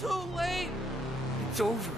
too late. It's over.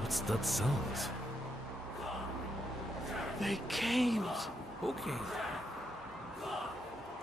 What's that sound? They came. Who came?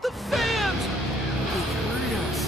The fans! They heard us.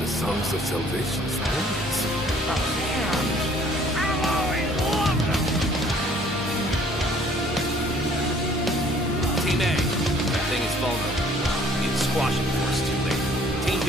The songs of salvation's warnings. I've always loved them. Team A, that thing is vulnerable. You need to squash it before it's too late. Team B,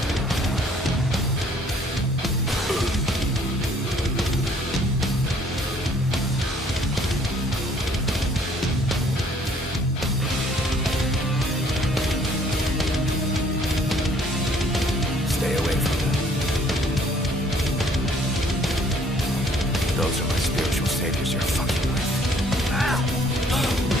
Those are my spiritual saviors you're fucking with.